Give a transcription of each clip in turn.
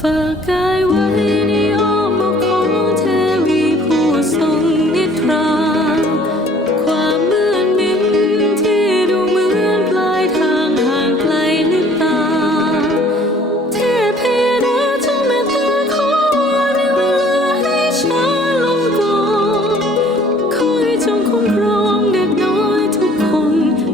ฝากก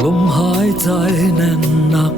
ลมหายใจแน่นหนัก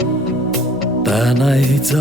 แต่ในใจ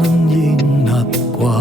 นั้นยิ่งหนักกว่า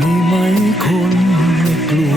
มีไหมคนไม่กลัว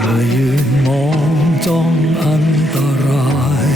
เมื่อยืนมองจ้องอันตราย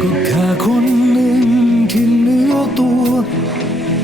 ก็แค่คนหนึ่งที่เนื้อตัว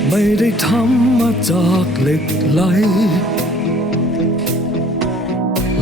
ไม่ได้ทำมาจากเหล็กไหล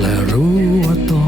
และรู้ว่าต้อง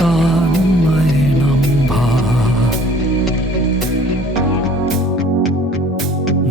ตานั้นไม่นำพา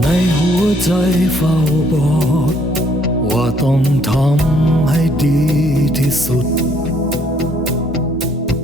ในหัวใจเฝ้าบอก ว่าต้องทำให้ดีที่สุด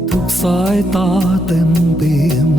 ทุกสายตาเต็มเปี่ยม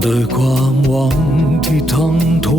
โดวยความหวังที่ทั้งโท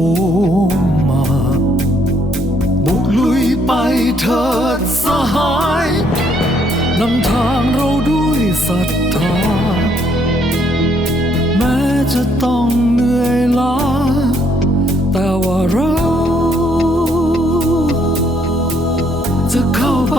มา บุกลุยไปเถิดสหายนำทางเราด้วย ศรัทธา แม้จะต้องเหนื่อยล้า แต่ว่าเรา จะเข้าไป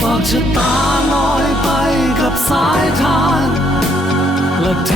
ฝากชะตาลอยไปกับสายทานและเท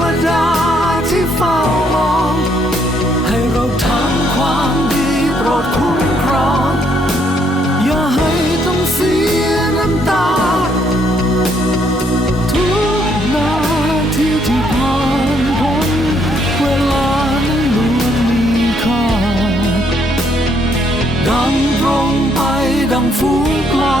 ดังฝูงปลา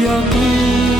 อย่ากลัว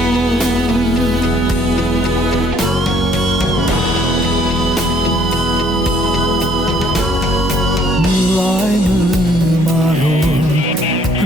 มีหลายมือมารวม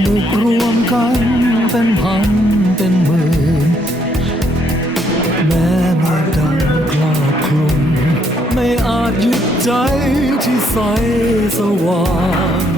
นึกรวมกันเป็นพันเป็นหมื่นแม้มื่อดังครอบคลุม ไม่อาจหยุดใจที่ใสสว่าง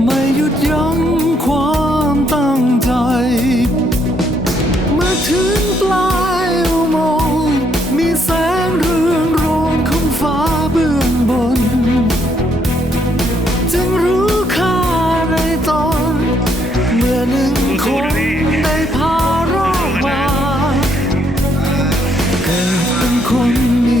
เป็นคนมี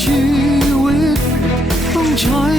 ชีวิตต้องใช้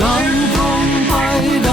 ดังตรงไปดั